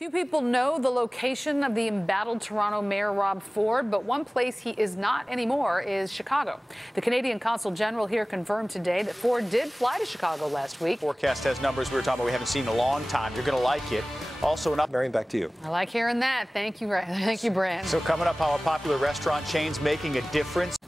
Few people know the location of the embattled Toronto Mayor Rob Ford, but one place he is not anymore is Chicago. The Canadian Consul General here confirmed today that Ford did fly to Chicago last week. Forecast has numbers we were talking about we haven't seen in a long time. You're going to like it. Also, an up. Marion, back to you. I like hearing that. Thank you, thank you, Brant. So coming up, how a popular restaurant chain's making a difference.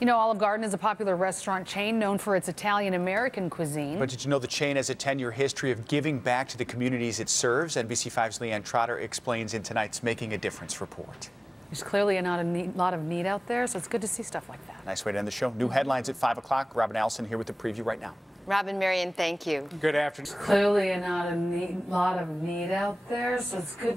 You know, Olive Garden is a popular restaurant chain known for its Italian-American cuisine. But did you know the chain has a 10-year history of giving back to the communities it serves? NBC5's Leanne Trotter explains in tonight's Making a Difference report. There's clearly not a need, lot of need out there, so it's good to see stuff like that. Nice way to end the show. New headlines at 5 o'clock. Rob and Allison here with the preview right now. Robin Marion, thank you. Good afternoon. Clearly not a need, lot of need out there, so it's good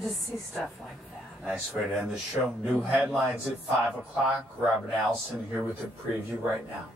to see stuff like that. Nice way to end the show. New headlines at 5 o'clock. Rob and Allison here with a preview right now.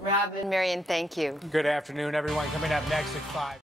Robin Marion, thank you. Good afternoon, everyone. Coming up next at 5.